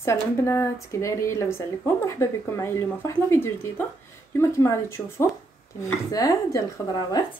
سلام بنات كي دايرين لاباس عليكم مرحبا بكم معايا اليوم في واحد فيديو جديدة. اليوم كما غادي تشوفوا كاين بزاف ديال الخضروات.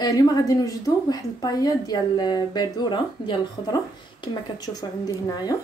آه، اليوم غادي نوجدوا واحد ال paella ديال ال verdura ديال الخضرة كما كتشوفوا عندي هنايا.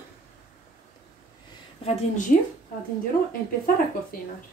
غادي نجيب غادي نديرو empezar cocinar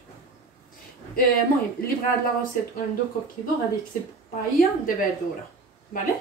المهم اللي بغى هاد la recette وعندو Cookidoo غادي يكتب paella de verdura فالي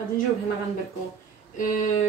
غادي نجيو هنا غنبركو.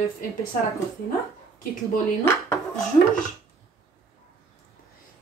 في امبيثار كوسينار كيطلبوا لينا جوج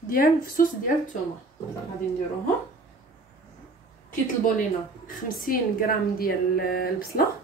ديال فصوص ديال الثومه غادي نديروهم. كيطلبوا لينا 50 غرام ديال البصلة.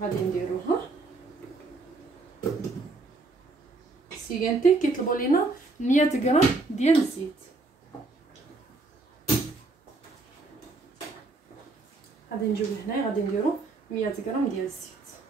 غادي نديروها. سيغنتي كيطلبوا لينا 100 غرام ديال الزيت. غادي نجيو هنايا غادي نديرو 100 غرام ديال الزيت.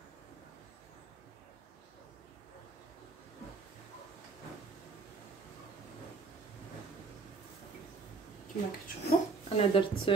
كما كتشوفوا. أنا درت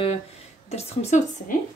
درت 95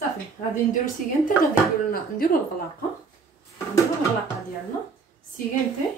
صافي غادي نديرو siguiente غادي نديرو لنا نديرو الغلاقة. نديرو الغلاقة ديالنا. siguiente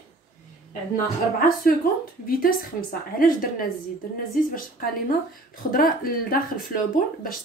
عندنا 4 secondes vitesse 5 علاش درنا الزيت؟ درنا الزيت باش تبقى لينا الخضرة لداخل في le bol باش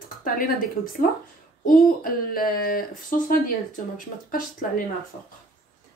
تقطع لينا ديك البصلة و الفصوصة ديال الثومه باش ما تبقاش تطلع لينا الفوق.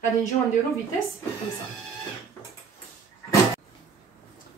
غادي نجيو نديرو vitesse 5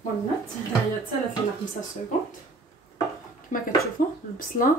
ولات هنايا تسالت لنا خمسة سكوند كما كتشوفوا البصله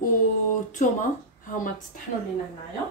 والثومه هما تطحنوا لينا هنايا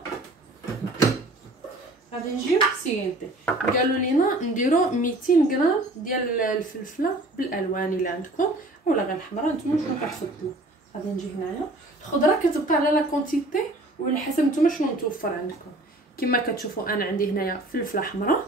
غادي نجيو siguiente قالوا لينا نديرو 200 غرام ديال الفلفله بالالوان اللي عندكم ولا غير الحمراء نتوما شنو كتفضلوا غادي نجي هنايا الخضره كتبقى على لا كونتيتي وعلى حسب نتوما شنو متوفر عندكم كما كتشوفوا أنا عندي هنايا فلفله حمراء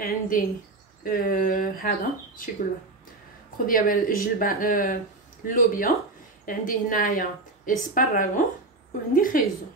عندي آه هذا شي يقول خذيا بالجلبه آه اللوبيا عندي هنايا اسباراغو وعندي خيزو.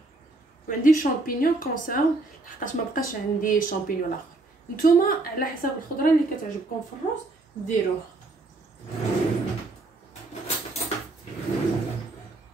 وعندي شامبينيون كونسيرف لحقاش ما بقاش عندي شامبينيون الآخر. نتوما على حسب الخضرة اللي كتعجبكم في الروز ديروه.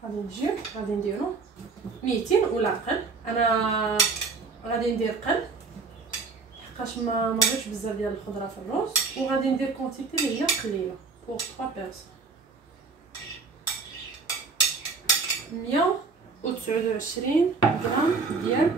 غادي نجيب غادي نديرو 200 ولا قل. أنا غادي ندير قل. لحقاش ما بغيتش بزاف ديال الخضره في الروز وغادي ندير quantité اللي هي قليله pour 3 personnes 129 غرام ديال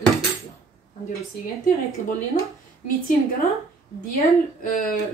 الفلفله غنديرو سيغنتي غيطلبوا لينا 200 غرام ديال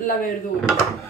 لا فيردور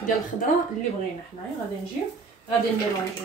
ديال الخضره اللي بغينا حنايا غادي نجيب غادي نميلونجي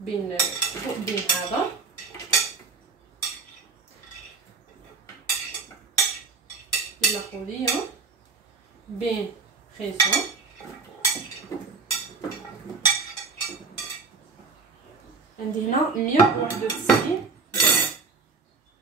بين بين هذا خوليه بين خيسون عندي هنا 191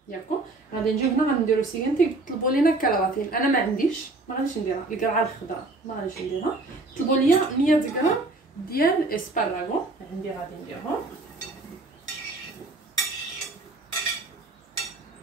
ياكو غادي نجيو هنا غنديرو siguiente طلبوا لينا كراتين أنا ما عنديش ما غاديش نديرها القرعه الخضراء ما غاديش نديرها طلبوا ليا 100 غرام ديال espárrago عندي غادي نديرهم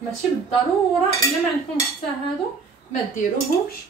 ماشي بالضروره الا ما عندكمش حتى هادو ما ديروهمش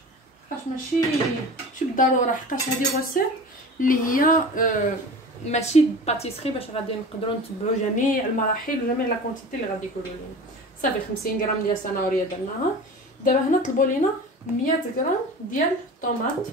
حقاش ماشي ماشي بالضرورة حقاش هذه recette اللي هي آه ماشي pâtisserie باش غادي نقدروا نتبعوا جميع المراحل وجميع la quantité اللي غادي يقولوا لنا صافي 50 غرام ديال السنوريه درناها. دابا هنا طلبوا لينا 100 غرام ديال الطوماط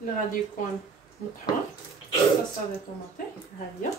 اللي غادي يكون مطحون. صلصه ديال طوماطي ها هي.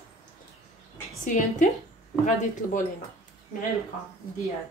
سيانتي. غادي يطلبوا لينا معلقة ديال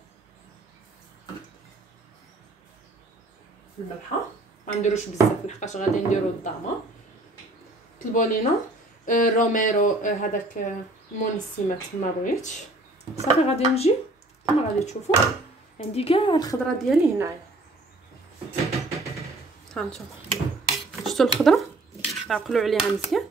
الملحة. ما نديروش بزاف لحقاش غادي نديرو الضامه طلبوا لينا. آه romero آه هذاك آه مونسيمات ما بغيتش. صافي غادي نجي. كما غادي تشوفوا عندي كاع الخضرة ديالي هنايا. ها نتوما شفتوا الخضرة؟ عقلوا عليها مزيان.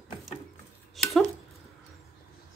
شفتوا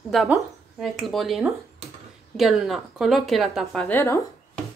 دابا غيطلبوا لينا. قالوا لنا coloque la tapadera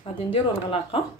غادي نديروا الغلاقة.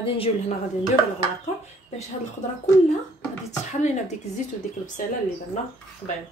غادي نجيو لهنا غادي نديرو الغلاقة باش هاد الخضرة كلها غادي تشحر لينا بديك الزيت وديك البصلة اللي درنا. قبيل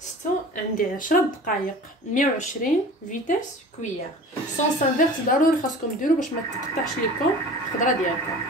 شتو عندي 10 دقائق 120 vitesse cuillère sens inverse ضروري خاصكم ديروا باش ما تقطعش لكم الخضرة ديالكم.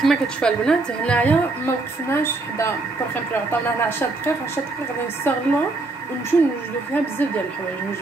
كما كتشوفوا البنات هنايا ما وقفناش حدا programme عطاونا هنا 10 دقائق 10 دقائق غادي نستغلوها ونمشيو نوجدو فيها بزاف ديال الحوايج.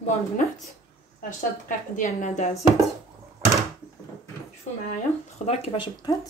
bon البنات 10 دقائق ديالنا دازت. الخضره كيفاش بقات.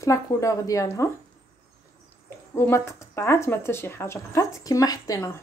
في لا كولور ديالها. وما تقطعات ما حتى شي حاجة بقات كما حطيناها.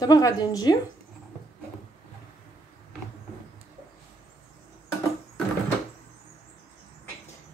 دابا غادي نجيو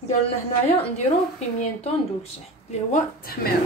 نديرو لنا هنايا نديرو بيمينتون دولسي اللي هو التحمير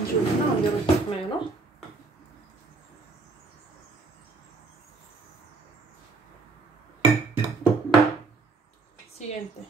نجيو هنا ونديرو التحميره سيغنتي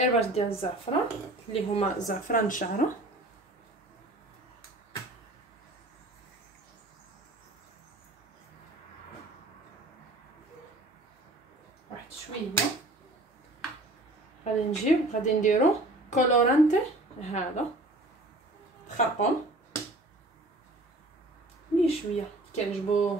ارباش ديال الزعفران اللي هما زعفران شعره واحد شوية غادي نجيب غادي نديرو colorante هذا خرقوم لي شوية كيعجبو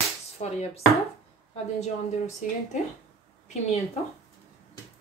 الصفوريه بزاف غادي نجيو غنديرو siguiente pimienta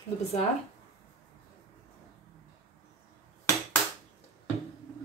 البزار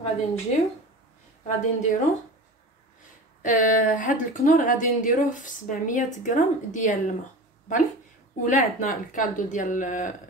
غادي نجيو غادي نديرو آه هاد ال Knorr غادي نديروه في 700 غرام ديال الماء بالي ولا عندنا الكالدو ديال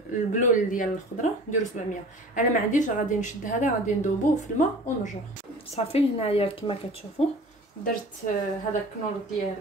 البلول ديال الخضره نديرو 700 أنا ما عنديش غادي نشد هذا غادي ندوبوه في الماء ونرجعو صافي هنايا كما كتشوفوا درت آه هذا الكنور ديالي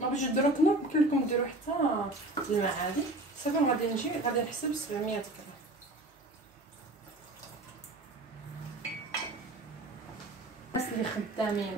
ما بغيتش ديرو كنور يمكن لكم ديروا حتى الماء عادي صافي غادي نجي غادي نحسب 700 غرام الناس اللي خدامين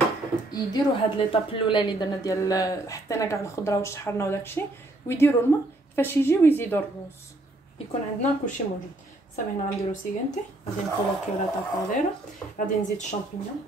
يديروا هاد ليطاب الاولى اللي درنا ديال حطينا كاع الخضره وشحرنا وداكشي ويديروا الماء فاش يجيو يزيدوا الروز يكون عندنا كلشي موجود. صافي هنا غنديرو سيغنتي غادي نكولوكيو لا طاباديرا غادي نزيد الشامبينيون.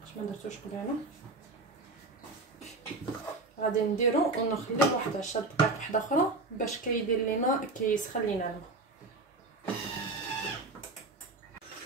باش ما درتوش قبيله غادي نديرو ونخليه واحد 10 دقائق وحده أخرى باش كيدير لينا كيسخن لينا الماء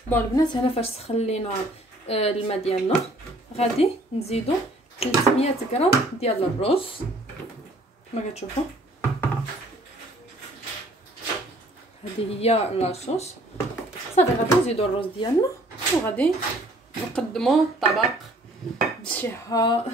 بون البنات هنا فاش سخن لينا الماء ديالنا غادي نزيدو 300 غرام ديال الرز. كما كتشوفوا؟ هذه هي لاصوص صافي غادي نزيدو الرز ديالنا وغادي نقدمو الطبق بشهة.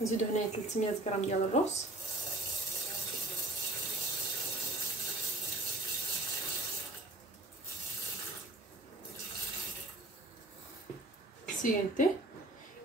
نزيدو هنايا 300 غرام ديال الرز سينتي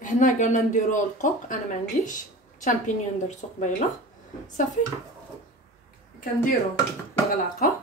هنا قلنا نديرو القوق أنا ما عنديش. شامبينيون درتو قبيله صافي. كنديرو مغلقه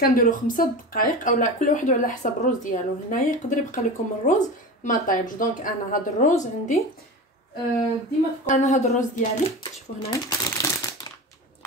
كنديرو خمسة دقائق اولا كل واحد على حسب الروز ديالو. هنايا يقدر يبقى لكم الروز ما طايبش. donc أنا هاد الروز عندي ديما أنا هاد الروز ديالي. شوفوا هنايا.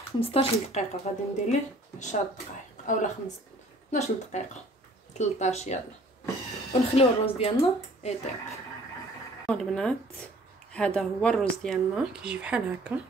15 دقيقة غادي ندير ليه 10 دقائق أولا 5 12 دقيقة. 13 يلا. ونخليو الروز ديالنا يطيب. البنات هذا هو الروز ديالنا. كيجي بحال هكا.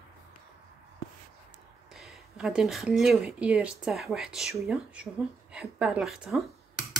غادي نخليوه يرتاح واحد شوية. شوفوا حبة على اختها.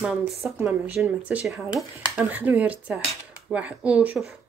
ما ملصق ما معجن ما حتى شي حاجة. غنخليوه يرتاح واحد وشوف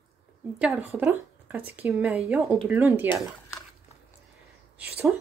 كاع الخضره بقات كيما هي وباللون ديالها شفتوا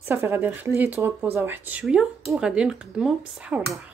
صافي غادي نخليه يتغوبوزا واحد شوية وغادي نقدمو بالصحه والراحه